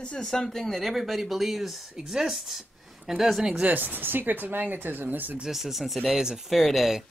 This is something that everybody believes exists and doesn't exist. Secrets of magnetism. This existed since the days of Faraday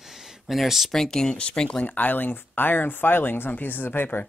when they were sprinkling, sprinkling iron filings on pieces of paper.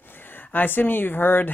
I assume you've heard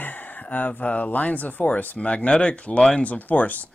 of uh, lines of force, magnetic lines of force.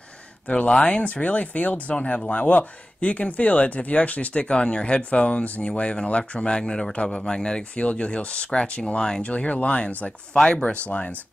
They're lines, really? Fields don't have lines. Well, you can feel it if you actually stick on your headphones and you wave an electromagnet over top of a magnetic field. You'll hear scratching lines. You'll hear lines like fibrous lines.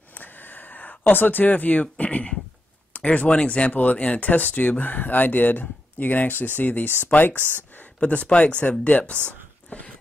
Also, too, if you here's one example of in a test tube I did. You can actually see the spikes, but the spikes have dips.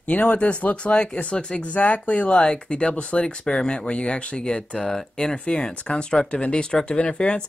You know what this looks like? This looks exactly like the double slit experiment where you actually get uh, interference, constructive and destructive interference.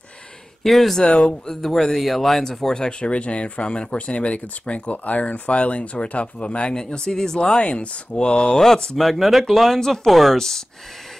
Here's uh, where the uh, lines of force actually originated from, and of course anybody could sprinkle iron filings over top of a magnet. You'll see these lines. Well, that's magnetic lines of force.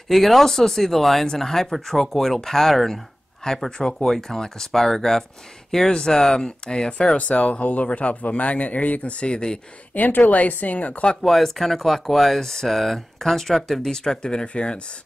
You can also see the lines in a hypertrochoidal pattern. Hypertrochoid, kind of like a spirograph. Here's um, a, a ferrocell hold over top of a magnet. Here you can see the interlacing, clockwise, counterclockwise, uh, constructive, destructive interference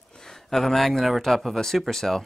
of a magnet over top of a supercell.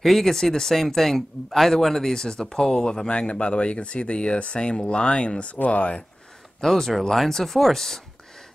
Here you can see the same thing. Either one of these is the pole of a magnet, by the way. You can see the uh, same lines. Why? Those are lines of force.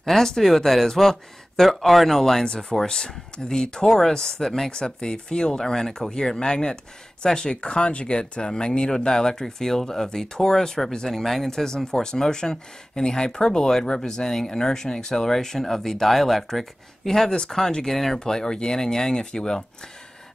That has to be what that is. Well, there are no lines of force. The torus that makes up the field around a coherent magnet is actually a conjugate uh, magnetodielectric field of the torus representing magnetism, force and motion, and the hyperboloid representing inertia and acceleration of the dielectric. You have this conjugate interplay, or yin and yang, if you will.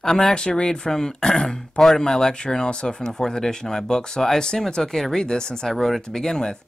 I'm going to actually read from part of my lecture and also from the fourth edition of my book, so I assume it's okay to read this since I wrote it to begin with.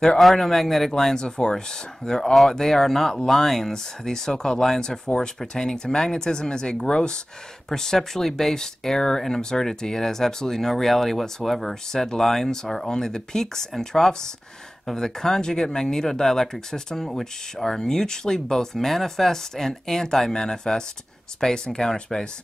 There are no magnetic lines of force. There are, they are not lines. These so-called lines of force pertaining to magnetism is a gross, perceptually based error and absurdity. It has absolutely no reality whatsoever. Said lines are only the peaks and troughs of the conjugate magnetodielectric system, which are mutually both manifest and anti-manifest, space and counter space,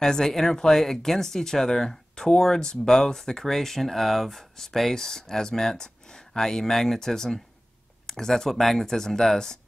as they interplay against each other towards both the creation of space as meant i.e. magnetism, because that's what magnetism does,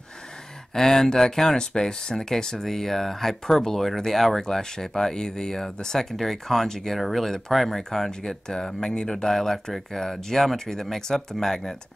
and uh, counter space in the case of the uh, hyperboloid or the hourglass shape, i.e. the, uh, the secondary conjugate or really the primary conjugate uh, magnetodielectric uh, geometry that makes up the magnet.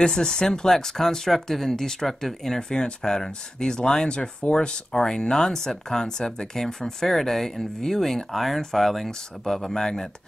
This is simplex constructive and destructive interference patterns. These lines of force are a noncept concept that came from Faraday in viewing iron filings above a magnet.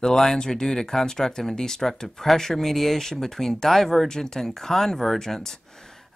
The lines are due to constructive and destructive pressure mediation between divergent and convergent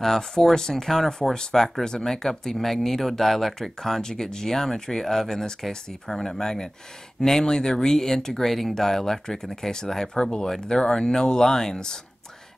uh, force and counterforce factors that make up the magnetodielectric conjugate geometry of, in this case, the permanent magnet, namely the reintegrating dielectric in the case of the hyperboloid. There are no lines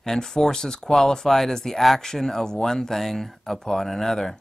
and force is qualified as the action of one thing upon another.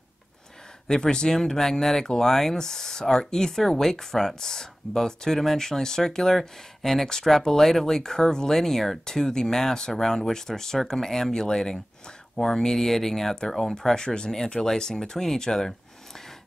The presumed magnetic lines are ether wake fronts, both two-dimensionally circular and extrapolatively curvilinear to the mass around which they're circumambulating or mediating at their own pressures and interlacing between each other.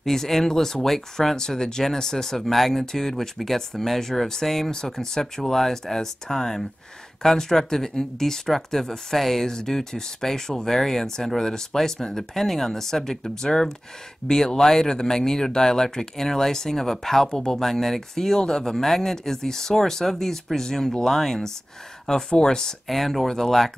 These endless wake fronts are the genesis of magnitude, which begets the measure of same, so conceptualized as time constructive and destructive phase due to spatial variance and or the displacement depending on the subject observed, be it light or the magnetodielectric interlacing of a palpable magnetic field of a magnet is the source of these presumed lines of force and or the lack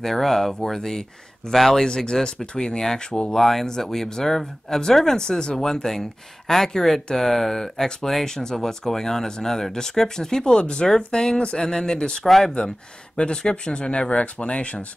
thereof, or the valleys exist between the actual lines that we observe. Observance is one thing. Accurate uh, explanations of what's going on is another. Descriptions. People observe things and then they describe them, but descriptions are never explanations.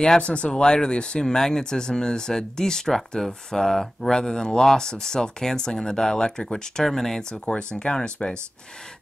The absence of light or the assumed magnetism is a destructive uh, rather than loss of self-canceling in the dielectric, which terminates, of course, in counter space.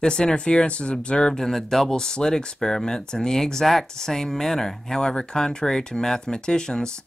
This interference is observed in the double slit experiment in the exact same manner. However, contrary to mathematicians,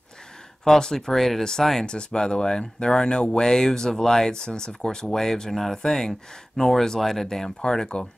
falsely paraded as scientists, by the way, there are no waves of light, since, of course, waves are not a thing, nor is light a damn particle.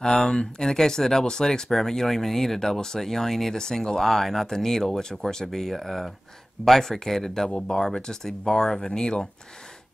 Um, in the case of the double slit experiment, you don't even need a double slit. You only need a single eye, not the needle, which of course would be a bifurcated double bar, but just the bar of a needle.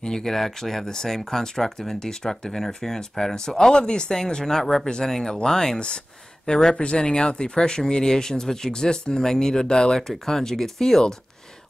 And you could actually have the same constructive and destructive interference patterns. So all of these things are not representing lines. They're representing out the pressure mediations which exist in the magnetodielectric conjugate field,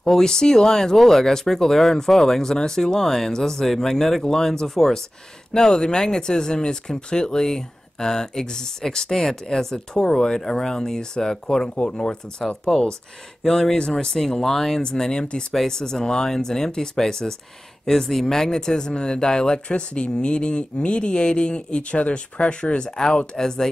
Well, we see lines. Well, look, I sprinkle the iron filings and I see lines. That's the magnetic lines of force. No, the magnetism is completely uh, ex- extant as a toroid around these uh, quote unquote north and south poles. The only reason we're seeing lines and then empty spaces and lines and empty spaces is the magnetism and the dielectricity meeting, mediating each other's pressures out as they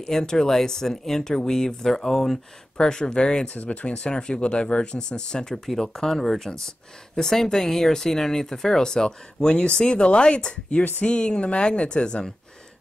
interlace and interweave their own pressure variances between centrifugal divergence and centripetal convergence. The same thing here is seen underneath the ferrocell. When you see the light, you're seeing the magnetism.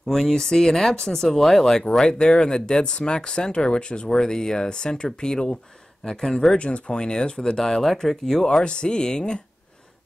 When you see an absence of light, like right there in the dead smack center, which is where the uh, centripetal uh, convergence point is for the dielectric, you are seeing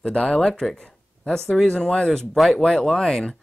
the dielectric. That's the reason why there's bright white line,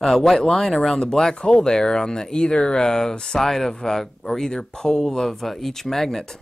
uh, white line around the black hole there on the either uh, side of uh, or either pole of uh, each magnet.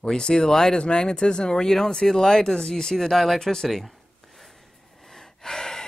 Where you see the light is magnetism, where you don't see the light is you see the dielectricity.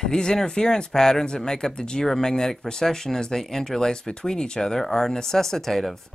These interference patterns that make up the gyromagnetic precession as they interlace between each other are necessitative.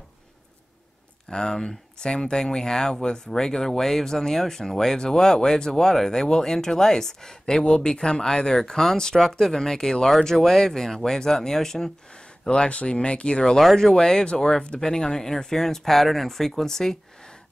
Um, same thing we have with regular waves on the ocean. Waves of what? Waves of water. They will interlace. They will become either constructive and make a larger wave, you know, waves out in the ocean. They'll actually make either a larger waves or if depending on their interference pattern and frequency,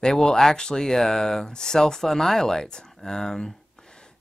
they will actually uh, self-annihilate. Um,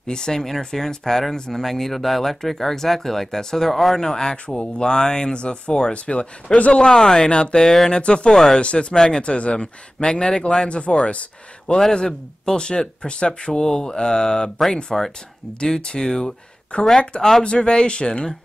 these same interference patterns in the magnetodielectric are exactly like that. So there are no actual lines of force. Like, There's a line out there and it's a force. It's magnetism. Magnetic lines of force. Well, that is a bullshit perceptual uh, brain fart due to correct observation,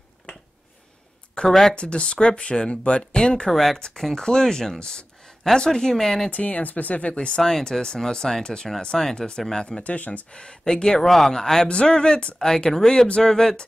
correct description, but incorrect conclusions. That's what humanity and specifically scientists, and most scientists are not scientists, they're mathematicians, they get wrong. I observe it, I can re-observe it,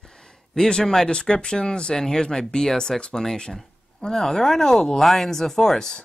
these are my descriptions, and here's my BS explanation. Well, no, there are no lines of force.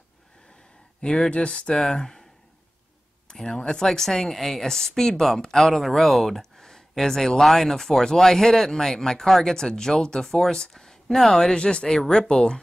You're just, uh, you know, it's like saying a, a speed bump out on the road is a line of force. Well, I hit it and my, my car gets a jolt of force. No, it is just a ripple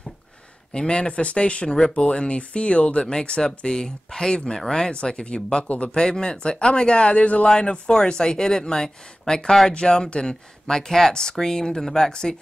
a manifestation ripple in the field that makes up the pavement, right? It's like if you buckle the pavement, it's like, oh my God, there's a line of force. I hit it, my, my car jumped, and my cat screamed in the back seat.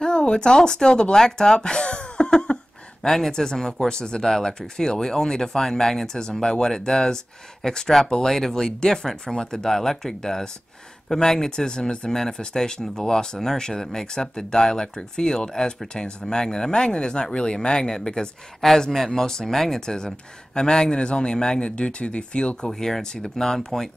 No, it's all still the blacktop. Magnetism, of course, is the dielectric field. We only define magnetism by what it does, extrapolatively different from what the dielectric does. But magnetism is the manifestation of the loss of inertia that makes up the dielectric field as pertains to the magnet. A magnet is not really a magnet because, as meant mostly magnetism, a magnet is only a magnet due to the field coherency, the non-point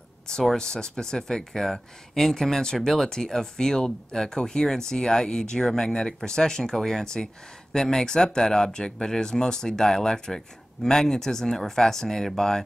source a specific uh, incommensurability of field uh, coherency, i.e. gyromagnetic precession coherency, that makes up that object, but it is mostly dielectric. The magnetism that we're fascinated by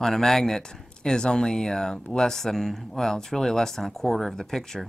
on a magnet is only uh, less than, well, it's really less than a quarter of the picture.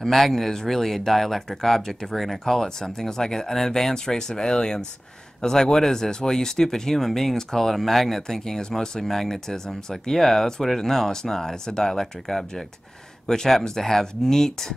A magnet is really a dielectric object, if we're going to call it something. It's like a, an advanced race of aliens. I was like, what is this? Well, you stupid human beings call it a magnet, thinking it's mostly magnetism. It's like, yeah, that's what it is. No, it's not. It's a dielectric object, which happens to have neat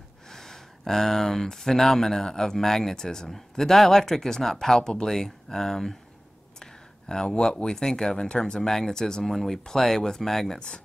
um, phenomena of magnetism. The dielectric is not palpably um, uh, what we think of in terms of magnetism when we play with magnets.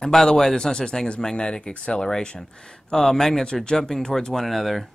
And by the way, there's no such thing as magnetic acceleration. Oh, magnets are jumping towards one another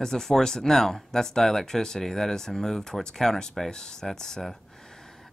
as the force. That, no, that's dielectricity. That is a move towards counter space. That's uh,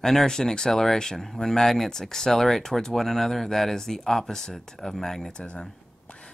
inertia and acceleration. When magnets accelerate towards one another, that is the opposite of magnetism.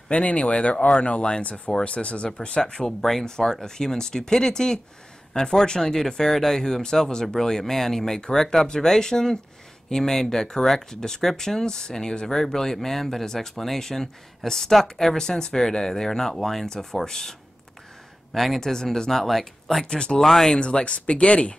But anyway, there are no lines of force. This is a perceptual brain fart of human stupidity Unfortunately, due to Faraday, who himself was a brilliant man, he made correct observations, he made uh, correct descriptions, and he was a very brilliant man, but his explanation has stuck ever since Faraday. They are not lines of force. Magnetism does not like, like there's lines like spaghetti.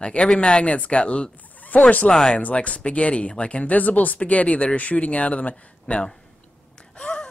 Like every magnet's got force lines like spaghetti, like invisible spaghetti that are shooting out of the. no.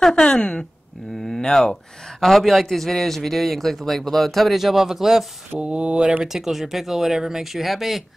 No. I hope you like these videos. If you do, you can click the link below. Tell me to jump off a cliff. Whatever tickles your pickle, whatever makes you happy.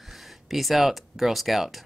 Peace out, Girl Scout.